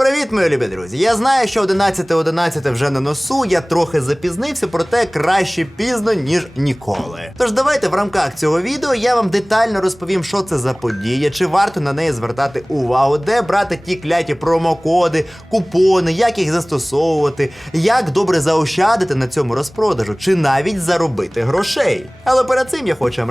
Привіт, мої любі друзі! Я знаю, що 11.11 вже на носу, я трохи запізнився, проте краще пізно, ніж ніколи. Тож давайте в рамках цього відео я вам детально розповім, що це за подія, чи варто на неї звертати увагу, де брати ті кляті промокоди, купони, як їх застосовувати, як добре заощадити на цьому розпродажу, чи навіть заробити грошей. Але перед цим я хочу вам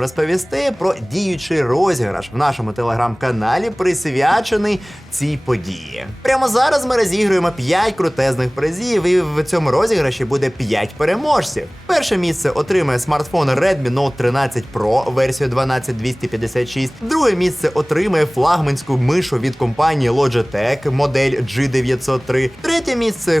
розповісти про діючий розіграш в нашому телеграм-каналі, присвячений цій події. Прямо зараз ми розігруємо 5 крутезних призів, і в цьому розіграші буде 5 переможців. Перше місце отримає смартфон Redmi Note 13 Pro версію 12256. Друге місце отримає флагманську мишу від компанії Logitech модель G903. Третє місце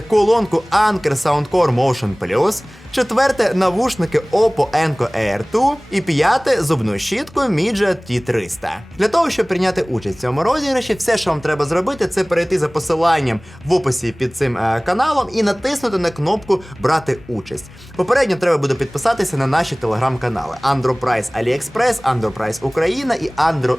колонку Anker Soundcore Motion Plus. Четверте навушники Oppo Enco Air 2 і п'яте зубну щітку Midget T300. Для того, щоб прийняти участь в цьому розіграші, все, що вам треба зробити, це перейти за посиланням в описі під цим е, каналом і натиснути на кнопку Брати участь. Попередньо треба буде підписатися на наші телеграм-канали AndroPrice AliExpress, AndroPrice Україна і Andro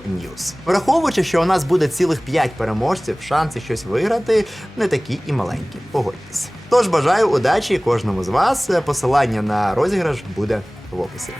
News. Враховуючи, що у нас буде цілих 5 переможців, шанси щось виграти не такі і маленькі. Погодьтесь. Тож бажаю удачі кожному з вас. Посилання на розіграш буде в описі.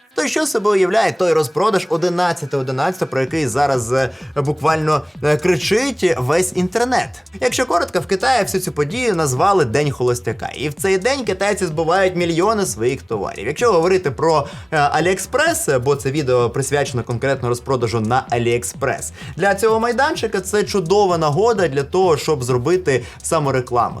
Що собою уявляє той розпродаж 11.11, про який зараз е, буквально е, кричить весь інтернет? Якщо коротко, в Китаї всю цю подію назвали День холостяка, і в цей день китайці збувають мільйони своїх товарів. Якщо говорити про е, AliExpress, бо це відео присвячено конкретно розпродажу на AliExpress, для цього майданчика це чудова нагода для того, щоб зробити саморекламу.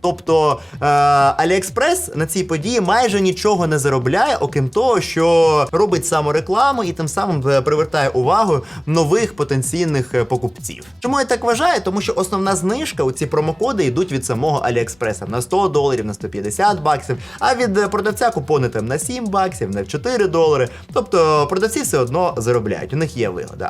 Тобто AliExpress на цій події майже нічого не заробляє, окрім того, що робить саморекламу і тим самим е, привертає увагу нових потенційних е, покупців. Чому я так вважаю? Тому що основна знижка у ці промокоди йдуть від самого AliExpress на 100 доларів, на 150 баксів, а від е, продавця купони там на 7 баксів, на 4 долари. Тобто продавці все одно заробляють, у них є вигода.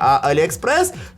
А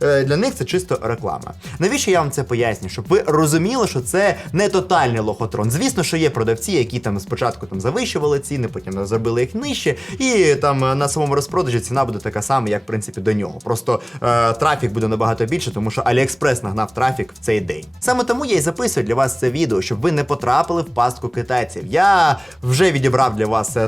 е, для них це чисто реклама. Навіщо я вам це поясню? Щоб ви розуміли, що це не тотальний лохотрон. Звісно, що є продавці, які там спочатку там завищували ціни, потім зробили їх нижче, і там на самому розпродажі ціна буде така сама, як в принципі до нього. Просто е, трафік буде набагато більше, тому що AliExpress нагнав трафік в цей день. Саме тому я і записую для вас це відео, щоб ви не потрапили в пастку китайців. Я вже відібрав для вас е,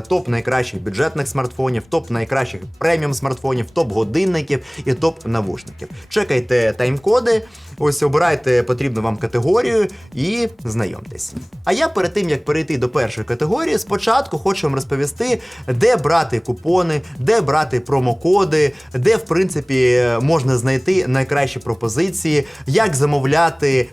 топ найкращих бюджетних смартфонів, топ найкращих преміум смартфонів, топ годинників і топ навушників. Чекайте тайм-коди. Ось обирайте потрібну вам категорію і знайомтесь. А я перед тим як перейти до першої категорії, спочатку хочу вам розповісти, де брати купони, де брати промокоди, де в принципі можна знайти найкращі пропозиції, як замовляти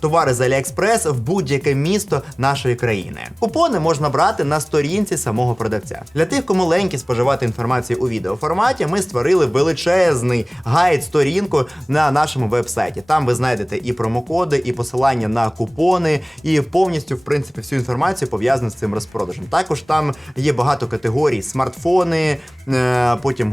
товари з AliExpress в будь-яке місто нашої країни. Купони можна брати на сторінці самого продавця. Для тих, кому ленькі споживати інформацію у відеоформаті, ми створили величезний гайд сторінку на нашому вебсайті. Там ви знайдете і промокоди, і посилання на купони, і повністю, в принципі, всю інформацію пов'язану з цим розпродажем. Також там є багато категорій: смартфони, е, потім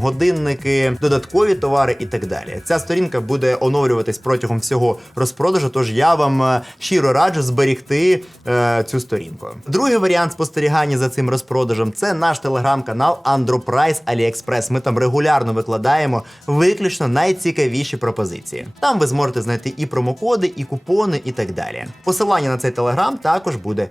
годинники, додаткові товари і так далі. Ця сторінка буде оновлюватись протягом всього розпродажу. Тож я вам е, щиро раджу зберігти е, цю сторінку. Другий варіант спостерігання за цим розпродажем це наш телеграм-канал AndroPrice AliExpress. Ми там регулярно викладаємо виключно найцікавіші пропозиції. Там ви зможете знайти і промокоди, і купони, і так далі. Посилання на цей телеграм також буде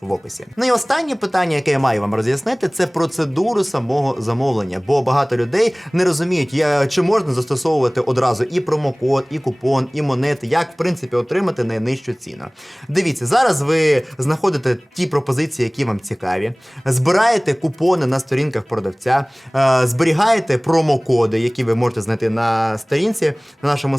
в описі. Ну і останнє питання, яке я маю вам роз'яснити, це процедуру самого замовлення, бо багато людей не розуміють, чи можна застосовувати одразу і промокод, і купон, і монети, як в принципі отримати найнижчу ціну. Дивіться, зараз ви знаходите ті пропозиції, які вам цікаві, збираєте купони на сторінках продавця, е, зберігаєте промокоди, які ви можете знайти на сторінці на нашому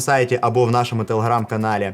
сайті або в нашому телеграм-каналі.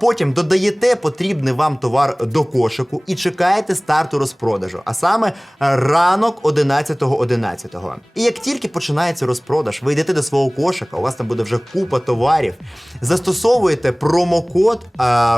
Потім додаєте потрібний вам товар до кошику і чекаєте старту розпродажу, а саме е, ранок 11.11. І як тільки починається розпродаж, ви йдете до свого кошика, у вас там буде вже купа товарів, застосовуєте промокод,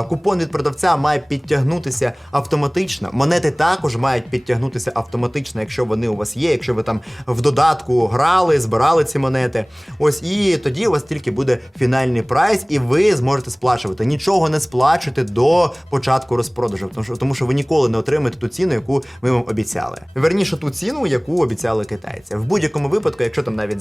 купон від продавця має підтягнутися автоматично. Монети також мають підтягнутися автоматично, якщо вони у вас є, якщо ви там в додатку грали, збирали ці монети. Ось і тоді у вас тільки буде фінальний прайс, і ви зможете сплачувати. Нічого не сплачуйте до початку розпродажу, тому що, тому що ви ніколи не отримаєте ту ціну, яку ми вам обіцяли. Верніше ту ціну, яку обіцяли китайці. В будь-якому випадку, якщо там навіть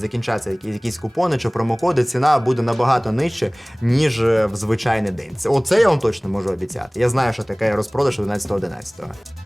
закінчаться якісь, якісь купони чи промокоди, ціна буде набагато нижче, ніж е, в звичайний день. Оце я вам точно можу обіцяти. Я знаю, що таке розпродаж 11.11.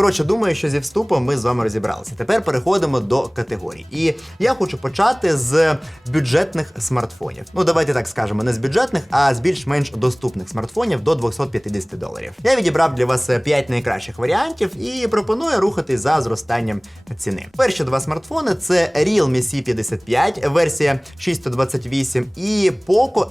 Коротше, думаю, що зі вступом ми з вами розібралися. Тепер переходимо до категорій. І я хочу почати з бюджетних смартфонів. Ну, давайте так скажемо, не з бюджетних, а з більш-менш доступних смартфонів до 250 доларів. Я відібрав для вас 5 найкращих варіантів і пропоную рухатись за зростанням ціни. Перші два смартфони це Realme C55, версія 628, і Poco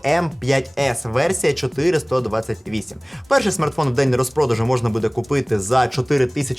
M5S, версія 4128. Перший смартфон в день розпродажу можна буде купити за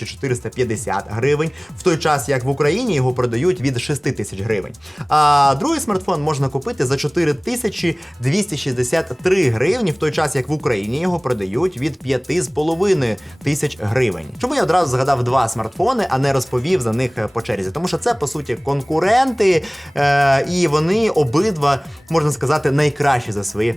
4450 гривень, в той час як в Україні його продають від 6 тисяч гривень. А другий смартфон можна купити за 4263 гривні, в той час як в Україні його продають від 5,5 тисяч гривень. Чому я одразу згадав два смартфони, а не розповів за них е, по черзі? Тому що це по суті конкуренти, е, і вони обидва можна сказати найкращі за свої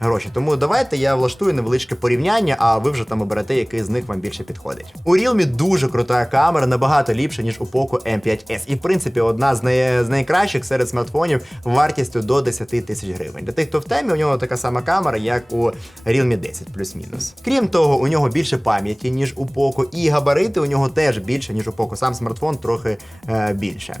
гроші. Тому давайте я влаштую невеличке порівняння, а ви вже там оберете, який з них вам більше підходить. У Realme дуже крута камера, набагато ліпша, ніж у Poco M5S. І в принципі одна з, най... з найкращих серед смартфонів вартістю до 10 тисяч гривень. Для тих, хто в темі, у нього така сама камера, як у Realme 10 плюс-мінус. Крім того, у нього більше пам'яті, ніж у Poco, і габарити у нього теж більше, ніж у Poco. Сам смартфон трохи е, більше.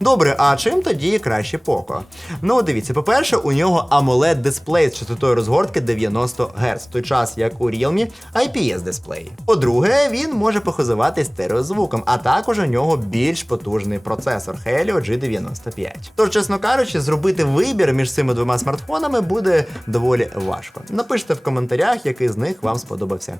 Добре, а чим тоді краще Poco? Ну, дивіться, по-перше, у нього amoled дисплей з частотою розгортки 90 Гц, в той час як у Realme IPS дисплей. По-друге, він може похизувати стереозвуком, а також у нього більш потужний процесор Helio G95. Тож, чесно кажучи, зробити вибір між цими двома смартфонами буде доволі важко. Напишіть в коментарях, який з них вам сподобався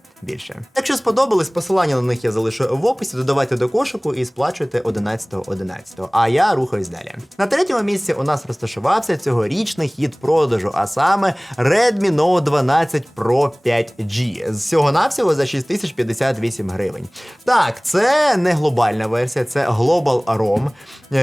більше. Якщо сподобались, посилання на них я залишу в описі, додавайте до кошику і сплачуйте 11.11. 11. А я рухаюсь далі. На третьому місці у нас розташувався цьогорічний хід продажу, а саме Redmi Note 12 Pro 5G. Всього-навсього за 6058 гривень. Так, це не глобальна версія, це Global ROM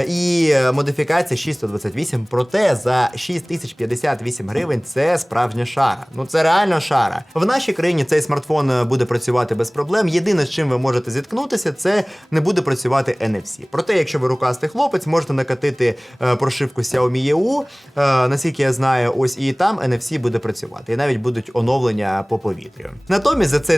і модифікація 628, проте за 6058 гривень це справжня шара. Ну це реально шара. В нашій країні цей смартфон е, буде працювати без проблем. Єдине, з чим ви можете зіткнутися, це не буде працювати NFC. Проте, якщо ви рукастий хлопець, можете накатити е, прошивку Xiaomi EU, е, наскільки я знаю, ось і там NFC буде працювати. І навіть будуть оновлення по повітрю. Натомість за цей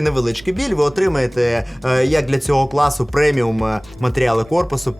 невеличкий біль ви отримаєте е, як для цього класу преміум е, матеріали корпусу,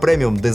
преміум дизайн,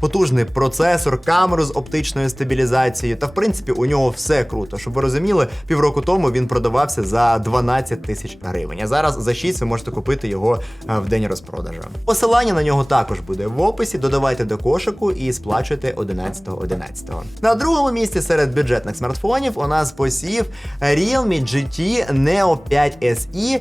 потужний процесор, камеру з оптичною стабілізацією. Та в принципі у нього все круто. Щоб ви розуміли, півроку тому він продавався за 12 тисяч гривень. А зараз за 6 ви можете купити його е, в день розпродажу. Посилання на нього також буде в описі. Додавайте до кошику і сплачуйте 11.11. 11. На другому місці серед бюджетних смартфонів у нас посів Realme GT Neo 5 SE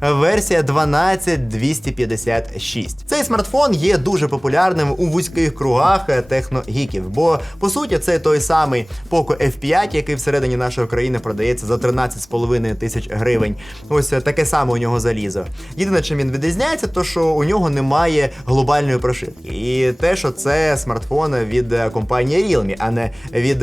версія 12256. Цей смартфон є дуже популярним у вузьких кругах е, техногіків, бо по суті це той самий Poco F5, який всередині нашої країни продається за 13,5 тисяч гривень. Ось е, таке саме у нього залізо. Єдине, чим він відрізняється, то що у нього немає глобальної прошивки. І те, що це смартфон від е, компанії Realme, а не від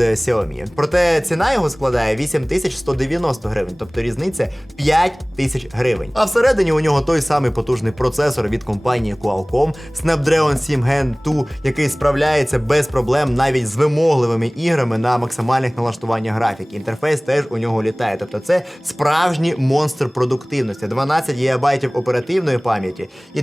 Xiaomi. Проте ціна його складає 8190 гривень, тобто різниця 5 тисяч гривень. А всередині у нього той самий потужний процесор від компанії Qualcomm Snapdragon 7 Gen 2, який справляється без проблем навіть з вимогливими іграми на максимальних налаштуваннях графіки. Інтерфейс теж у нього літає. Тобто це справжній монстр продуктивності. 12 ГБ оперативної пам'яті і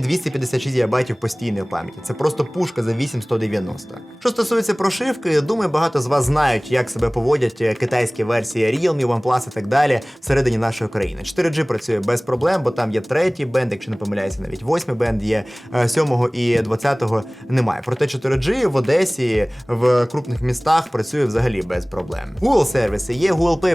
256 ГБ постійної пам'яті. Це просто пушка за 8190. Що стосується прошивки, думаю, багато з вас знають, як себе поводять е, китайські версії Realme, OnePlus і так далі всередині нашої країни. 4G працює без проблем, бо там є третій бенд, якщо не помиляюся, навіть восьмий бенд є, е, сьомого і двадцятого немає. Проте 4G в Одесі в крупних містах працює взагалі без проблем. Google сервіси є, Google Pay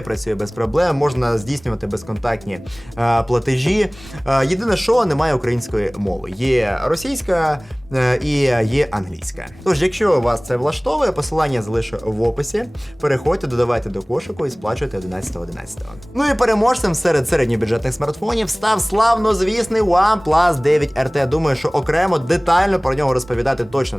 працює без проблем, можна здійснювати безконтактні е, платежі. Е, єдине, що немає української мови. Є російська е, і є англійська. Тож, якщо вас це влаштовує, посилання залишу в описі. Переходьте, додавайте до кошику і сплачуйте 11.11. Ну і переможцем серед середньобюджетних смартфонів став славно звісний OnePlus 9 RT. Думаю, що окремо детально про нього розповідати точно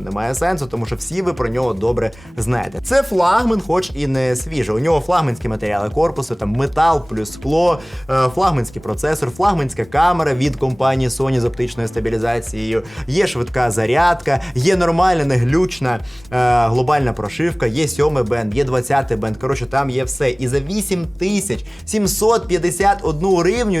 немає сенсу, тому що всі ви про нього добре знаєте. Це флагман, хоч і не свіжий. У нього флагманські матеріали корпусу, там метал плюс скло, е, флагманський процесор, флагманська камера від компанії Sony з оптичною стабілізацією. Є швидка зарядка, є нормальна, неглючна е, глобальна прошивка, є 7 бенд, є 20 бенд. Коротше, там є все. І за 8751 гривню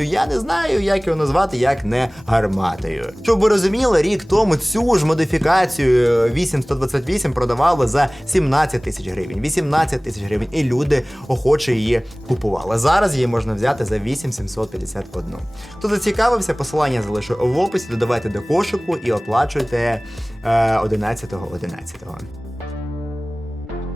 я не знаю, як його назвати, як не гарматою. Щоб ви розуміли, рік тому цю ж модифікацію 8128 продавали за 17 тисяч гривень, 18 тисяч гривень, і люди охоче її купували. Зараз її можна взяти за 8751. Хто зацікавився, посилання залишу в описі, додавайте до кошику і оплачуйте е, 11.11. 11.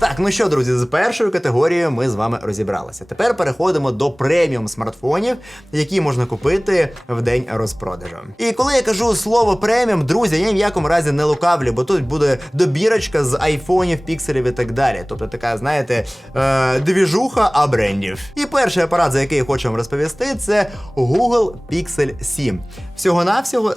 Так, ну що, друзі, з першою категорією ми з вами розібралися. Тепер переходимо до преміум смартфонів, які можна купити в день розпродажу. І коли я кажу слово преміум, друзі, я ні в якому разі не лукавлю, бо тут буде добірочка з айфонів, пікселів і так далі. Тобто така, знаєте, е, двіжуха, а брендів. І перший апарат, за який я хочу вам розповісти, це Google Pixel 7. Всього-навсього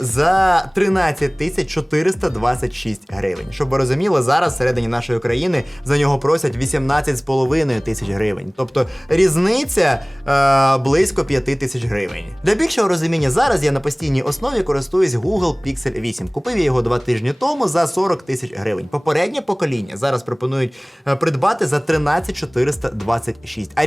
за 13 426 гривень. Щоб ви розуміли, зараз всередині нашої країни за нього просять 18,5 тисяч гривень. Тобто різниця е, близько 5 тисяч гривень. Для більшого розуміння, зараз я на постійній основі користуюсь Google Pixel 8. Купив я його два тижні тому за 40 тисяч гривень. Попереднє покоління зараз пропонують е, придбати за 13 426. А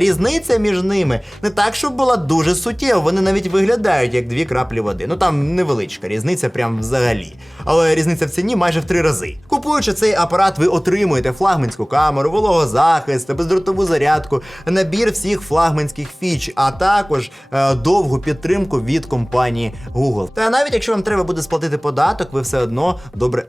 різниця між ними не так, щоб була дуже суттєва. Вони навіть виглядають як дві краплі води. Ну там невеличка різниця, прям взагалі. Але різниця в ціні майже в три рази. Купуючи цей апарат, ви отримуєте флагманську камеру, вологозахист, бездротову зарядку, набір всіх флагманських фіч, а також е, довгу підтримку від компанії Google. Та навіть якщо вам треба буде сплатити податок, ви все одно добре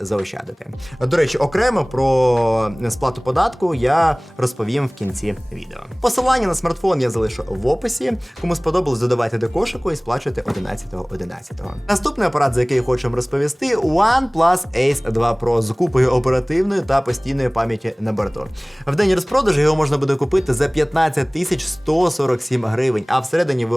заощадите. До речі, окремо про сплату податку я розповім в кінці відео. Посилання на смартфон я залишу в описі. Кому сподобалось, додавайте до кошику і сплачуйте 11.11. 11. Наступний апарат, за який хочу вам розповісти, OnePlus Ace 2 Pro з купою оперативної та постійної пам'яті на борту. В день розпродажу його можна буде купити за 15 тисяч 147 гривень, а всередині ви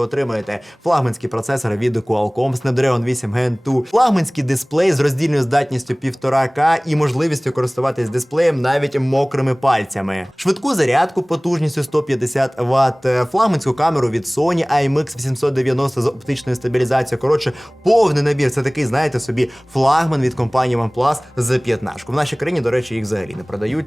отримаєте флагманський процесор від Qualcomm Snapdragon 8 Gen 2, флагманський дисплей з роздільною здатністю 1,5К і можливістю користуватись дисплеєм навіть мокрими пальцями. Швидку зарядку потужністю 150 Вт, флагманську камеру від Sony IMX 890 з оптичною стабілізацією. Коротше, повний набір. Це такий, знаєте, собі флагман від компанії OnePlus з 15. В нашій країні, до речі, їх взагалі не продають.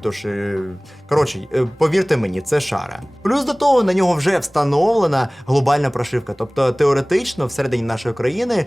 Тож, е, коротше, е, повірте мені, це шара. Плюс до того на нього вже встановлена глобальна прошивка. Тобто теоретично всередині нашої країни е,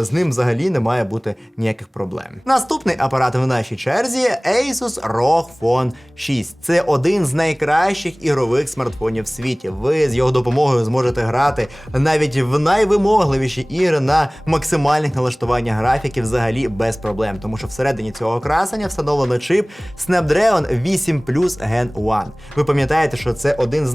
з ним взагалі не має бути ніяких проблем. Наступний апарат в нашій черзі Asus ROG Phone 6. Це один з найкращих ігрових смартфонів в світі. Ви з його допомогою зможете грати навіть в найвимогливіші ігри на максимальних налаштуваннях графіки взагалі без проблем, тому що всередині цього окрасення встановлено чип Snapdragon 8 Plus Gen 1. Ви пам'ятаєте, що це один з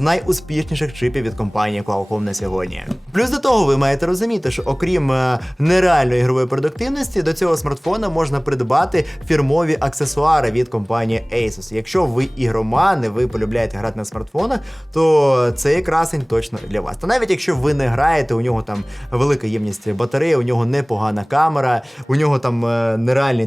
найуспішніших чипів від компанії Qualcomm на сьогодні. Плюс до того, ви маєте розуміти, що окрім е, нереальної ігрової продуктивності, до цього смартфона можна придбати фірмові аксесуари від компанії Asus. Якщо ви ігромани, ви полюбляєте грати на смартфонах, то цей красень точно для вас. Та навіть якщо ви не граєте, у нього там велика ємність батареї, у нього непогана камера, у нього там е, нереальний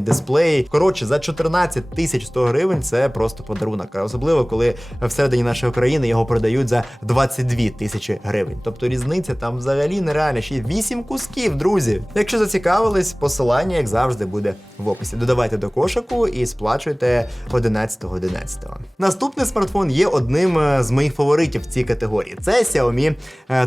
дисплей. Коротше, за 14 тисяч 100 гривень це просто подарунок. Особливо, коли всередині нашої країни його продають за 22 тисячі гривень. Тобто різниця там взагалі нереальна. Ще 8 кусків, друзі. Якщо зацікавились, посилання, як завжди, буде в описі. Додавайте до кошику і сплачуйте 11.11. 11. Наступний смартфон є одним е, з моїх фаворитів в цій категорії. Це Xiaomi е,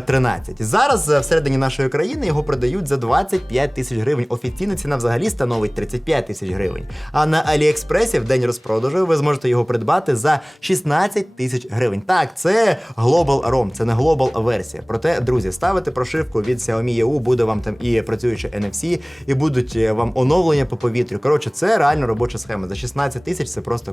13. Зараз е, всередині нашої країни його продають за 25 тисяч гривень. Офіційна ціна взагалі становить 35 тисяч гривень. А на Аліекспресі в день розпродажу ви зможете його придбати за 16 тисяч гривень. Так, це Global ROM, це не Global версія. Проте, друзі, ставите прошивку від Xiaomi EU, буде вам там і працююче NFC, і будуть е, вам оновлення по повітрю. Коротше, це реально робоча схема. За 16 тисяч це просто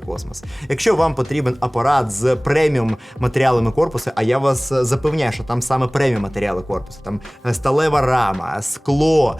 космос. Якщо вам потрібен апарат з преміум матеріалами корпусу, а я вас е, запевняю, що там саме преміум матеріали корпусу, там е, сталева рама, скло,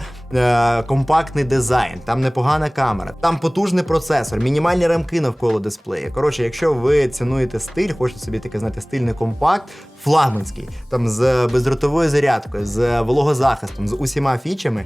компактний дизайн, там непогана камера, там потужний процесор, мінімальні рамки навколо дисплею. Коротше, Коротше, якщо ви цінуєте стиль, хочете собі таке знати стильний компакт, флагманський, там з бездротовою зарядкою, з вологозахистом, з усіма фічами.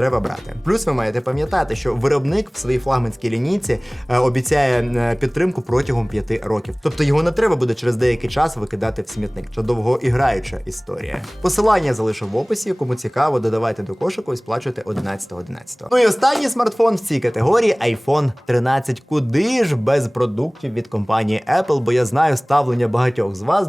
Треба брати. Плюс ви маєте пам'ятати, що виробник в своїй флагманській лінійці е, обіцяє е, підтримку протягом 5 років. Тобто його не треба буде через деякий час викидати в смітник. Це довгоіграюча історія. Посилання залишу в описі. Кому цікаво, додавайте до кошику і сплачуйте 11.11. Ну і останній смартфон в цій категорії iPhone 13. Куди ж без продуктів від компанії Apple, бо я знаю ставлення багатьох з вас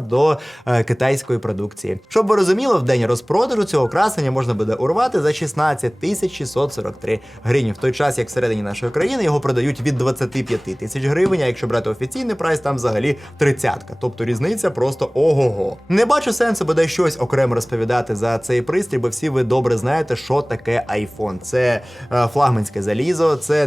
до е, китайської продукції. Щоб ви розуміли, в день розпродажу цього красення можна буде урвати за 16 тисяч 643 гривні. В той час, як всередині нашої країни його продають від 25 тисяч гривень. А якщо брати офіційний прайс, там взагалі тридцятка. Тобто різниця просто ого-го. Не бачу сенсу буде щось окремо розповідати за цей пристрій, бо всі ви добре знаєте, що таке iPhone. Це е, флагманське залізо, це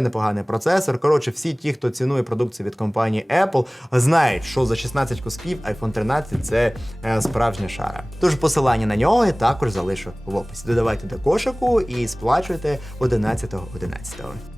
непоганий процесор. Коротше, всі ті, хто цінує продукцію від компанії Apple, знають, що за 16 кусків iPhone 13 це е, справжня шара. Тож посилання на нього я також залишу в описі. Додавайте до кошику і сплачуйте 11.11. 11.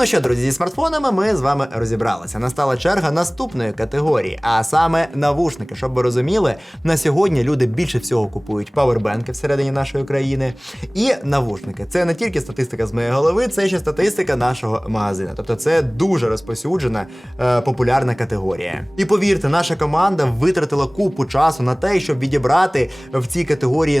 Ну що, друзі, зі смартфонами ми з вами розібралися. Настала черга наступної категорії, а саме навушники. Щоб ви розуміли, на сьогодні люди більше всього купують павербенки всередині нашої країни і навушники. Це не тільки статистика з моєї голови, це ще статистика нашого магазину. Тобто це дуже розповсюджена е, популярна категорія. І повірте, наша команда витратила купу часу на те, щоб відібрати в цій категорії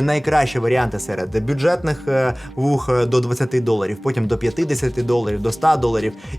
найкращі варіанти серед бюджетних е, вух е, до 20 доларів, потім до 50 доларів, до 100 доларів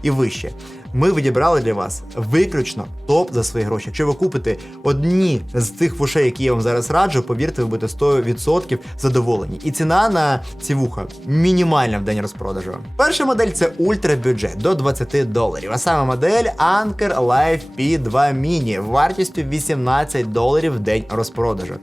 і вище. Ми відібрали для вас виключно топ за свої гроші. Якщо ви купите одні з цих вушей, які я вам зараз раджу, повірте, ви будете 100% задоволені. І ціна на ці вуха мінімальна в день розпродажу. Перша модель це ультрабюджет до 20 доларів. А саме модель Anker Life P2 Mini вартістю 18 доларів в день розпродажу. Е,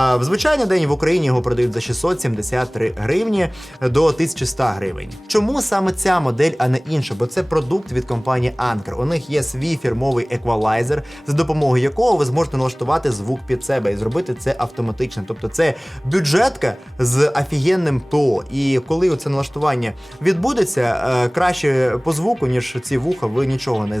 в звичайний день в Україні його продають за 673 гривні до 1100 гривень. Чому саме ця модель, а не інша? Бо це продукт від компанії Anker. У них є свій фірмовий еквалайзер, за допомогою якого ви зможете налаштувати звук під себе і зробити це автоматично. Тобто це бюджетка з офігенним ПО. І коли це налаштування відбудеться, е, краще по звуку, ніж ці вуха, ви нічого не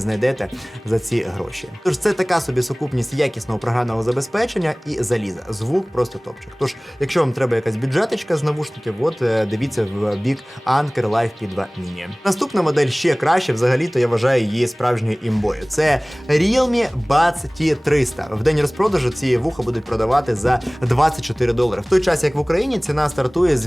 знайдете за ці гроші. Тож це така собі сукупність якісного програмного забезпечення і заліза. Звук просто топчик. Тож, якщо вам треба якась бюджеточка з навушників, от е, дивіться в бік Anker Live P2 Mini. Наступна модель ще краще, взагалі-то я вважаю її справжньою імбою. Це Realme Buds T300. В день розпродажу ці вуха будуть продавати за 24 долари. В той час, як в Україні ціна стартує з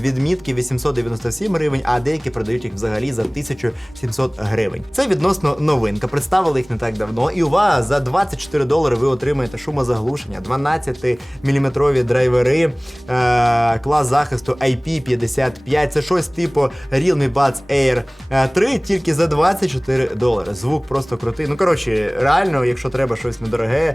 відмітки 897 гривень, а деякі продають їх взагалі за 1700 гривень. Це відносно новинка. Представили їх не так давно. І увага, за 24 долари ви отримаєте шумозаглушення, 12 міліметрові драйвери, е, клас захисту IP55. Це щось типу Realme Buds Air е, 3, тільки за 24 долари. Звук просто крутий. Ну коротше, реально, якщо треба щось недороге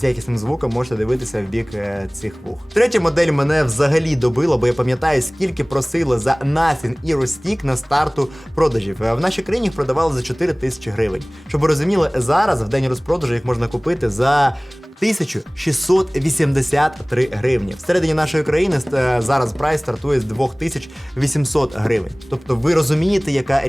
з якісним звуком, можете дивитися в бік е, цих вух. Третя модель мене взагалі добила, бо я пам'ятаю, скільки просили за Nothing і Stick на старту продажів. Е, В нашій країні їх продавали за 4 тисячі гривень. Щоб ви розуміли, зараз в день розпродажу їх можна купити за. 1683 гривні. Всередині нашої країни е, зараз прайс стартує з 2800 гривень. Тобто ви розумієте, яка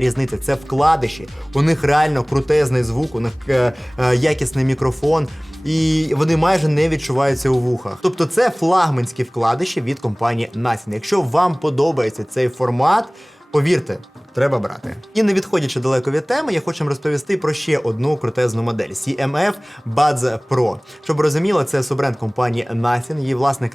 різниця? Це вкладиші. У них реально крутезний звук, у них е, е, якісний мікрофон. І вони майже не відчуваються у вухах. Тобто це флагманські вкладиші від компанії Nothing. Якщо вам подобається цей формат, повірте, треба брати. І не відходячи далеко від теми, я хочу вам розповісти про ще одну крутезну модель CMF Buds Pro. Щоб ви розуміли, це суббренд компанії Nothing. Її власник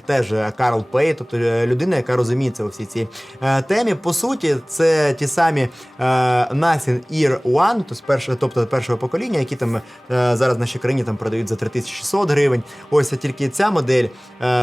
теж е, Карл Пей, тобто е, людина, яка розуміється у всій цій е, темі. По суті, це ті самі Nothing Ear One, тобто перше, тобто першого покоління, які там зараз в нашій країні там продають за 3600 гривень. Ось тільки ця модель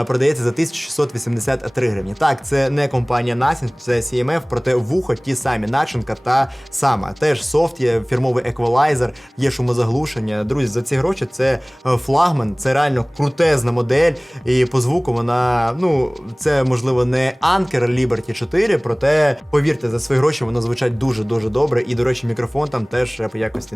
продається за 1683 гривні. Так, це не компанія Nothing, це CMF, проте вухо ті самі начинка та сама. Теж софт є фірмовий еквалайзер, є шумозаглушення. Друзі, за ці гроші це е, флагман, це реально крутезна модель. І по звуку вона, ну, це можливо не Anker Liberty 4, проте повірте, за свої гроші воно звучать дуже-дуже добре. І, до речі, мікрофон там теж по якості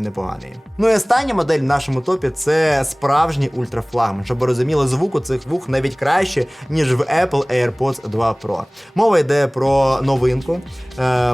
непоганий. Ну і остання модель в нашому топі це справжній ультрафлагман. Щоб розуміли, звук у цих вух навіть краще, ніж в Apple AirPods 2 Pro. Мова йде про новинку.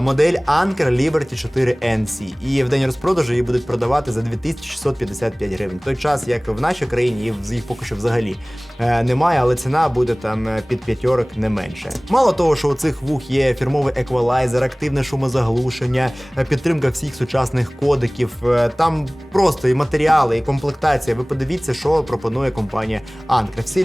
Модель Anker Liberty 4 NC. І в день розпродажу її будуть продавати за 2655 гривень. Той час, як в нашій країні, їх, поки що взагалі е, немає, але ціна буде там е, під п'ятьорок не менше. Мало того, що у цих вух є фірмовий еквалайзер, активне шумозаглушення, е, підтримка всіх сучасних кодиків. Там просто і матеріали, і комплектація. Ви подивіться, що пропонує компанія Anker. Всі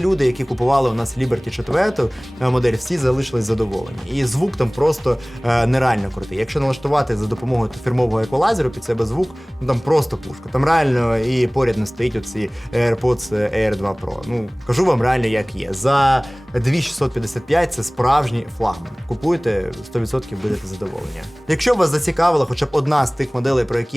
люди, які купували у нас Liberty 4 е, модель, всі залишились задоволені. І звук там просто е, нереально крутий. Якщо налаштувати за допомогою фірмового еквалайзеру під себе звук, ну там просто пушка. Там реально і поряд не стоїть оці AirPods Air 2 Pro. Ну кажу вам реально, як є. За 2655 це справжній флагман. Купуйте 100% будете задоволені. Якщо вас зацікавила хоча б одна з тих моделей, про які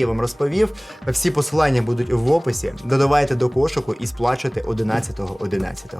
я вам розповів, всі посилання будуть в описі. Додавайте до кошику і сплачуйте 11.11. 11.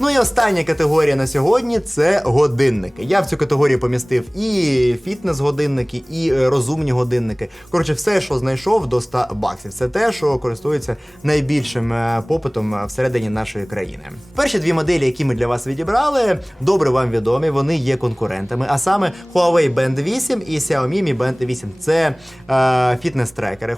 Ну і остання категорія на сьогодні це годинники. Я в цю категорію помістив і фітнес-годинники, і е, розумні годинники. Коротше, все, що знайшов до 100 баксів. Це те, що користується найбільшим е, попитом е, всередині нашої країни. Перші дві моделі, які ми для вас відібрали, добре вам відомі. Вони є конкурентами. А саме Huawei Band 8 і Xiaomi Mi Band 8. Це е, фітнес-трекери.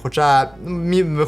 Хоча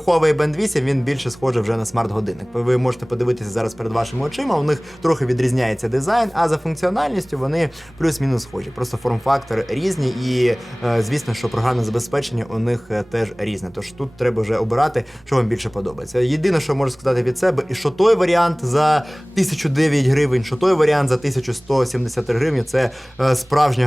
Huawei Band 8 він більше схожий вже на смарт-годинник. Ви можете подивитися зараз перед вашими очима. У них трохи відрізняється дизайн, а за функціональністю вони плюс-мінус схожі. Просто форм-фактори різні, і е, звісно, що програмне забезпечення у них е, теж різне. Тож тут треба вже обирати, що вам більше подобається. Єдине, що можу сказати від себе, і що той варіант за 1009 гривень, що той варіант за 1173 гривні, це е, справжня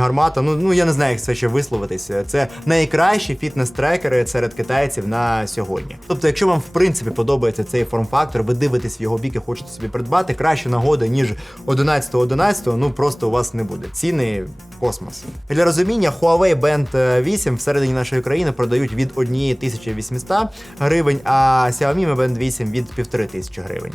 гармата. Ну, ну я не знаю, як це ще висловитися. Це найкращі фітнес-трекери серед китайців на сьогодні. Тобто, якщо вам в принципі подобається цей форм-фактор, ви дивитесь в його бік і хочете собі придбати, краще нагода, ніж 11.11, ну просто у вас не буде. Ціни космос. Для розуміння, Huawei Band 8 всередині нашої країни продають від 1800 гривень, а Xiaomi Mi Band 8 від 1500 гривень.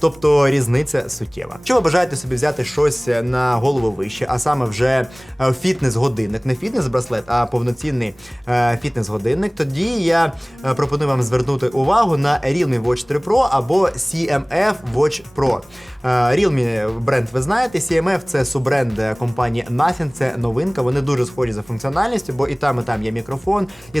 Тобто різниця суттєва. Якщо ви бажаєте собі взяти щось на голову вище, а саме вже е, фітнес-годинник, не фітнес-браслет, а повноцінний е, фітнес-годинник, тоді я е, пропоную вам звернути увагу на Realme Watch 3 Pro або CMF Watch Pro. Realme бренд ви знаєте, CMF це суббренд е, компанії Nothing, це новинка. Вони дуже схожі за функціональністю, бо і там, і там є мікрофон, і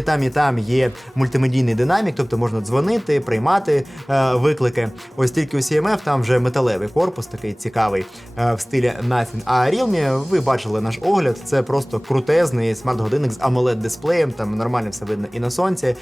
там, і там є мультимедійний динамік, тобто можна дзвонити, приймати е, виклики. Ось тільки у CMF там вже металевий корпус, такий цікавий е, в стилі Nothing. А Realme, ви бачили наш огляд, це просто крутезний смарт-годинник з amoled дисплеєм, там нормально все видно і на сонці,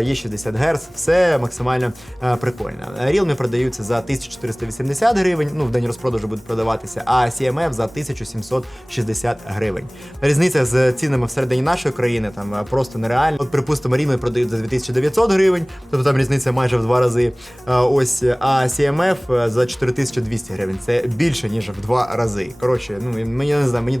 є 60 Гц, все максимально прикольно. Realme продаються за 1480 гривень, ну в день розпродажу будуть продаватися, а CMF за 1760 гривень. Різниця з цінами всередині нашої країни там е, просто нереальна. От, припустимо, Realme продають за 2900 гривень, тобто там різниця майже в два рази. Е, Ось, а CMF е, за 4200 гривень. Це більше ніж в два рази. Коротше, ну мені не знаю, мені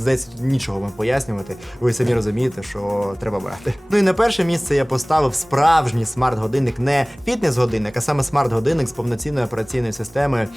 здається нічого вам пояснювати. Ви самі розумієте, що треба брати. Ну і на перше місце я поставив справжній смарт-годинник, не фітнес-годинник, а саме смарт-годинник з повноцінною операційною системою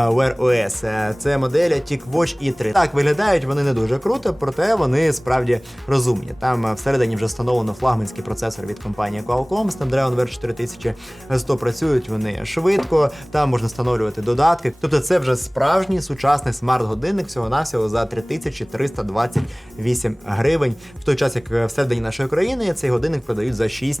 Wear OS. Е, Це модель TicWatch e3. Так, виглядають вони не дуже круто, проте вони справді розумні. Там е, всередині вже встановлено флагманський процесор від компанії Qualcomm Snapdragon Wear 4100. Працюють вони швидко, там можна встановлювати додатки. Тобто це вже справжній сучасний смарт-годинник всього-навсього за 3328 гривень. В той час, як е, всередині нашої країни цей годинник продають за 6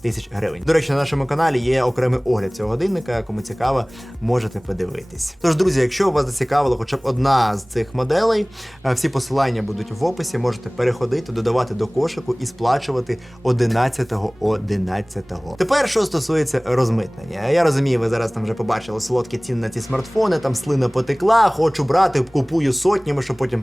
тисяч гривень. До речі, на нашому каналі є окремий огляд цього годинника. Кому цікаво, можете подивитись. Тож, друзі, якщо вас зацікавила хоча б одна з цих моделей, е, всі посилання будуть в описі. Можете переходити, додавати до кошику і сплачувати 11-го 11-го. Тепер, що стосується розмитнення, я розумію, ви зараз там вже побачили солодкі ціни на ці смартфони, там слина потекла, хочу брати, купую сотнями, щоб потім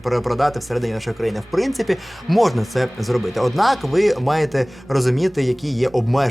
перепродати всередині нашої країни. В принципі, можна це зробити. Однак ви маєте розуміти, які є обмеження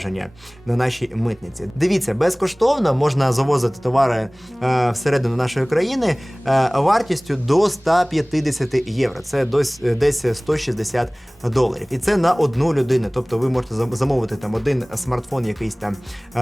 на нашій митниці. Дивіться, безкоштовно можна завозити товари е, всередину нашої країни е, вартістю до 150 євро. Це дось, десь 160 доларів. І це на одну людину. Тобто ви можете замовити там один смартфон, якийсь там е,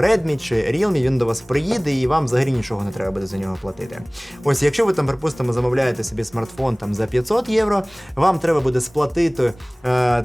Redmi чи Realme, він до вас приїде і вам взагалі нічого не треба буде за нього платити. Ось, якщо ви там, припустимо, замовляєте собі смартфон там за 500 євро, вам треба буде сплатити е,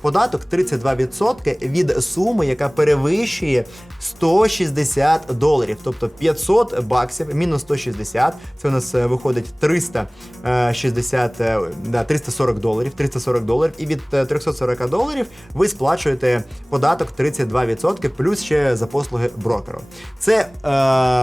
податок 32% від суми, яка перевищує 160 доларів. Тобто 500 баксів мінус 160, це у нас е, виходить 360, е, да, 340 доларів. 340 доларів. І від е, 340 доларів ви сплачуєте податок 32% плюс ще за послуги брокеру. Це е,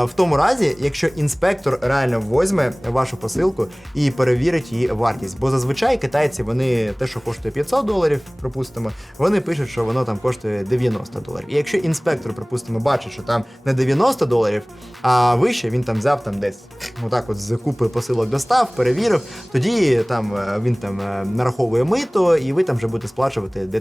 в тому разі, якщо інспектор реально возьме вашу посилку і перевірить її вартість. Бо зазвичай китайці вони те, що коштує 500 доларів, припустимо, вони пишуть, що воно там коштує 90 доларів. І якщо інспектор, припустимо, бачить, що там не 90 доларів, а вище він там взяв там десь отак, от з купи посилок достав, перевірив, тоді там е, він там е, нараховує мито, і ви там вже будете сплачувати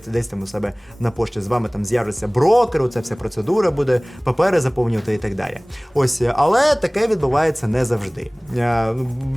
десь, там у себе на пошті. З вами там з'явиться брокер, ця вся процедура буде, папери заповнювати і так далі. Ось, е, але таке відбувається не завжди. Е,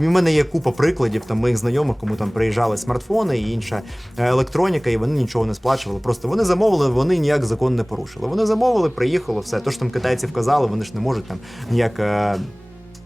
У мене є купа прикладів там моїх знайомих, кому там приїжджали смартфони і інша е, електроніка, і вони нічого не сплачували. Просто вони замовили, вони ніяк закон не порушили. Вони замовили, приїхало, все. То, що там китайці вказали, вони ж не можуть там ніяк. е,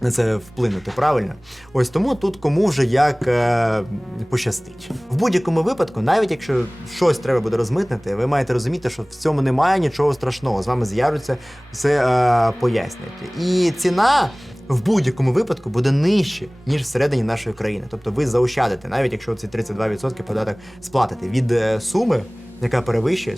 на це вплинути правильно. Ось тому тут кому вже як е, пощастить. В будь-якому випадку, навіть якщо щось треба буде розмитнити, ви маєте розуміти, що в цьому немає нічого страшного. З вами з'являться все е, пояснять. І ціна. В будь-якому випадку буде нижче, ніж всередині нашої країни. Тобто ви заощадите, навіть якщо ці 32% податок сплатите від е, суми, яка перевищує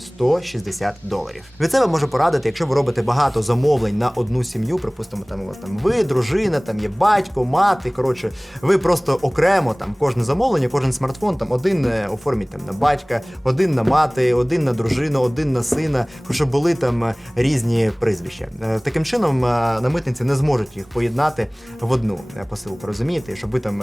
160 доларів. Від себе можу порадити, якщо ви робите багато замовлень на одну сім'ю, припустимо, там у вас там ви, дружина, там є батько, мати. Коротше, ви просто окремо там кожне замовлення, кожен смартфон, там один е, оформіть там на батька, один на мати, один на дружину, один на сина, щоб були там е, різні прізвища. Е, Таким чином е, на митниці не зможуть їх поєднати в одну е, посилку, розумієте, щоб ви там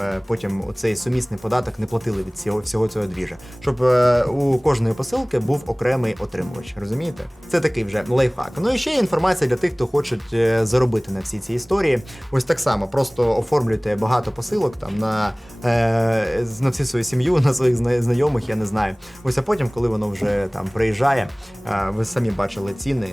е, потім оцей сумісний податок не платили від всього, всього цього двіжа. Щоб е, у кожної посилки був окремий отримувач, розумієте? Це такий вже лайфхак. Ну і ще є інформація для тих, хто хоче е, заробити на всій цій історії. Ось так само, просто оформлюйте багато посилок там на, е, на всю свою сім'ю, на своїх зна- знайомих, я не знаю. Ось а потім, коли воно вже там приїжджає, е, ви самі бачили ціни,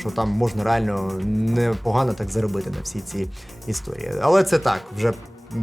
що там можна реально непогано так заробити на всі ці історії. Але це так, вже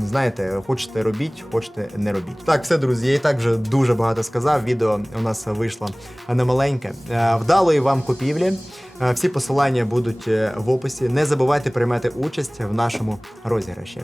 Знаєте, хочете робіть, хочете не робіть. Так, все, друзі, я і так вже дуже багато сказав. Відео у нас вийшло немаленьке. маленьке. Вдалої вам купівлі. Е, Всі посилання будуть е, в описі. Не забувайте приймати участь в нашому розіграші.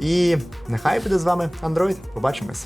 І нехай буде з вами Android. Побачимось.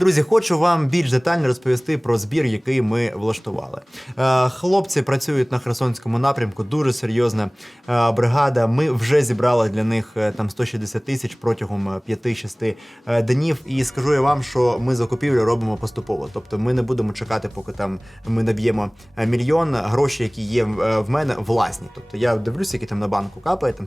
Друзі, хочу вам більш детально розповісти про збір, який ми влаштували. Е, Хлопці працюють на Херсонському напрямку, дуже серйозна е, бригада. Ми вже зібрали для них е, там 160 тисяч протягом е, 5-6 е, днів. І скажу я вам, що ми закупівлю робимо поступово. Тобто ми не будемо чекати, поки там ми наб'ємо мільйон. Гроші, які є в мене, власні. Тобто я дивлюся, які там на банку капає, там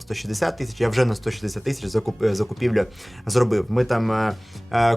160 тисяч. Я вже на 160 тисяч закуп, закупівлю зробив. Ми там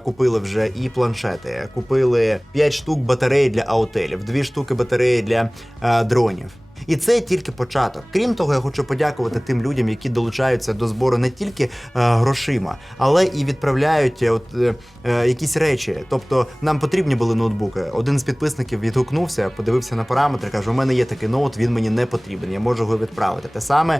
купили вже і планшети, купили 5 штук батарей для аутелів, 2 штуки батареї для е, дронів. І це тільки початок. Крім того, я хочу подякувати тим людям, які долучаються до збору не тільки е, грошима, але і відправляють е, от, е, е, якісь речі. Тобто нам потрібні були ноутбуки. Один з підписників відгукнувся, подивився на параметри, каже: у мене є такий ноут, він мені не потрібен. Я можу його відправити. Те саме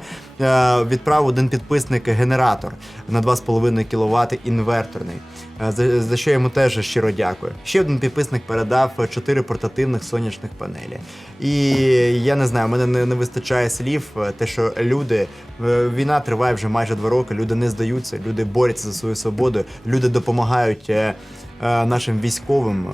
е, відправив один підписник генератор на 2,5 кВт інверторний. За, за що йому теж щиро дякую. Ще один підписник передав 4 портативних сонячних панелі. І я не знаю, мене не, не вистачає слів. е, Те, що люди, війна триває вже майже два роки, люди не здаються, люди борються за свою свободу, люди допомагають. е, е, Нашим військовим,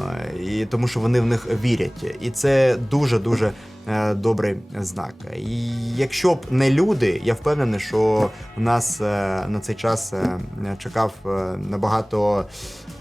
і тому що вони в них вірять, і це дуже дуже добрий знак. І якщо б не люди, я впевнений, що у нас е, на цей час е, чекав е, набагато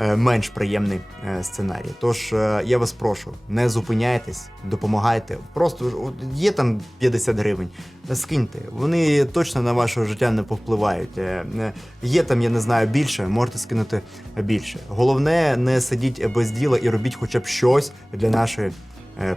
е, менш приємний е, сценарій. Тож е, я вас прошу, не зупиняйтесь, допомагайте. Просто є там 50 гривень, скиньте. Вони точно на ваше життя не повпливають. Е, е, Є там, я не знаю, більше, можете скинути більше. Головне, не сидіть без діла і робіть хоча б щось для нашої е,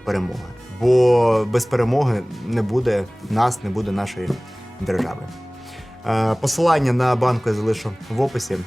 перемоги. Бо без перемоги не буде нас, не буде нашої держави. Е, Посилання на банку я залишу в описі.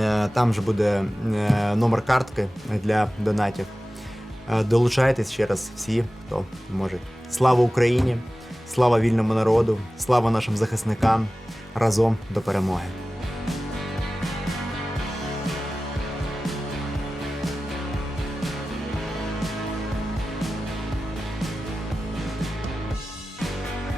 Е, Там же буде е, номер картки для донатів. Е, Долучайтесь ще раз всі, хто може. Слава Україні! Слава вільному народу! Слава нашим захисникам! Разом до перемоги!